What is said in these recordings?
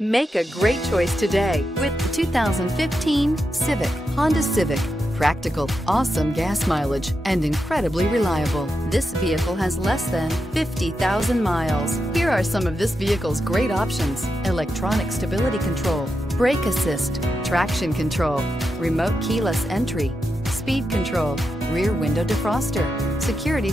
Make a great choice today with the 2015 Civic, Honda Civic. Practical, awesome gas mileage, and incredibly reliable. This vehicle has less than 50,000 miles. Here are some of this vehicle's great options. Electronic stability control, brake assist, traction control, remote keyless entry, speed control, rear window defroster, security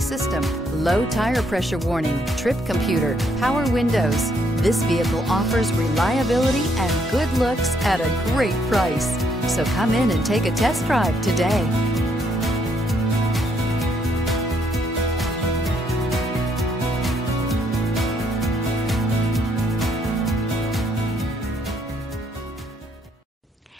system, low tire pressure warning, trip computer, power windows. This vehicle offers reliability and good looks at a great price. So come in and take a test drive today.